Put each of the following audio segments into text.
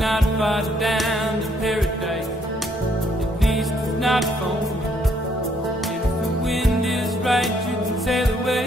not far down to paradise. At least it's not phony. And if the wind is right, you can sail away.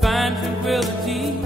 Find tranquility.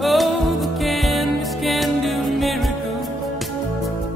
Oh, the canvas can do miracles.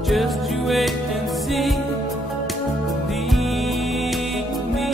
Just you wait and see. Believe me.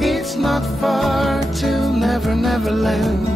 It's not far to Never Never Land.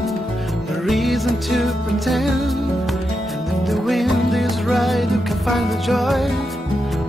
Reason to pretend. And if the wind is right, you can find the joy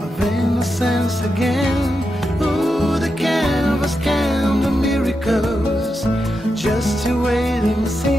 of innocence again. Ooh, the canvas can do miracles. Just to wait and see.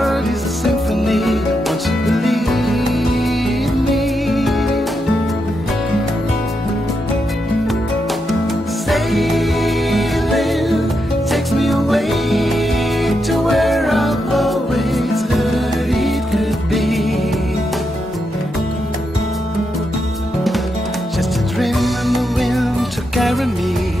To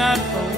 not home.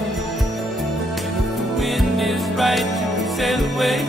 And if the wind is right, you can sail away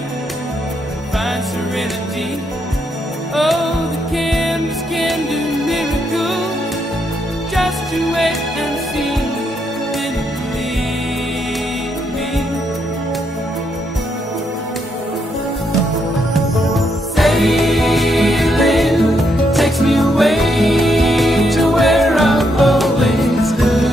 find serenity. Oh,